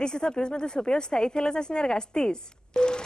τρεις ηθοποιούς με τους οποίους θα ήθελες να συνεργαστείς.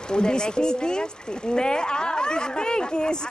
Που δεν έχεις Μπισπίκι. συνεργαστεί. ναι, α, Μπισπίκη.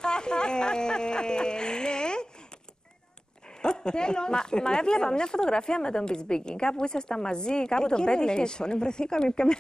ναι. Τέλος. Μα, μα έβλεπα μια φωτογραφία με τον Μπισμπίκη. Κάπου ήσασταν μαζί, κάπου τον Εκεί πέτυχες. relation, βρεθήκαμε πια με...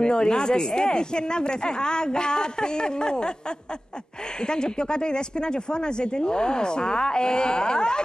Γνωρίζεστε. Έτυχε να βρεθούμε. Αγάπη μου. Ήταν και πιο κάτω η δέσποινα και φώναζε τελείως. Α, ε,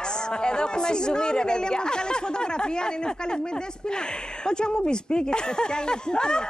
εντάξει. Εδώ έχουμε ζουμί, ρε παιδιά. Μου βγάλες φωτογραφία, αν είναι βγάλες με δέσποινα. Κότσια μου μπισπίκες, παιδιά, είναι κούκλος.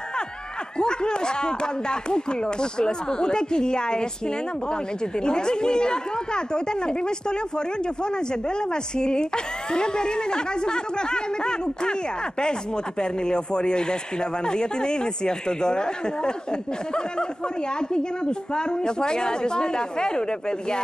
Κούκλος που κοντά, κούκλος. Κούκλος, κούκλος. Ούτε κοιλιά Η έχει. δέσποινα ήταν που Όχι. κάνουν έτσι την Η ώρα. δέσποινα ήταν πιο κάτω. Ήταν να μπει μες στο λεωφορείο και φώναζε. Το έλα Βασίλη. Του λέει περίμενε, βγάζει φωτογραφία με την Λουκία. Πες μου ότι παίρνει λεωφορείο η Δέσποινα Βανδύ, γιατί είναι είδηση αυτό τώρα. Όχι, τους έφεραν λεωφοριάκι για να τους πάρουν Για στο φορά για να τους ξενοδοχείο. μεταφέρουν, ρε παιδιά.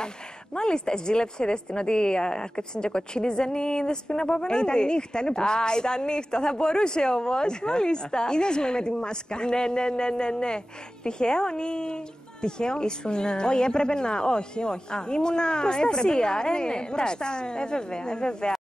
Μάλιστα, ζήλεψε ρε στην ότι άρκεψε και κοτσίνιζαν η δεσπίνα από απέναντι. Ε, ήταν νύχτα, είναι Α, πρόσεξε. ήταν νύχτα. Θα μπορούσε όμως. Μάλιστα. Είδες με με τη μάσκα. ναι, ναι, ναι, ναι, ναι. Τυχαίων ή. Τυχαίο. Ήσουν. ε, Όχι, έπρεπε να. Όχι, όχι. Α. Ήμουνα. έπρεπε Προστασία, να- ε, ναι, εντάξει. μπροστά, Ε, βέβαια, ναι. ε, βέβαια.